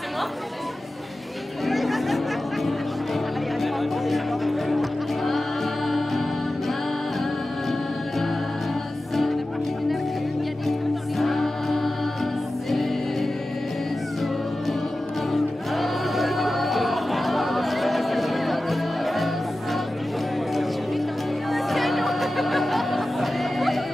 C'est moi?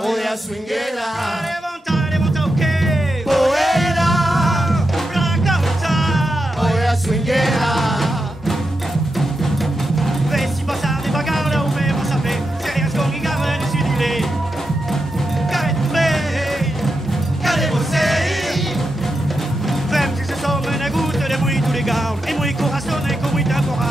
olla swinguera.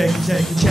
check it, check it, check it.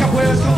capoeira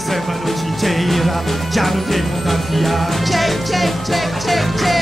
que noite inteira, já não tem muita viagem. Tchê, tchê, tchê, tchê, tchê.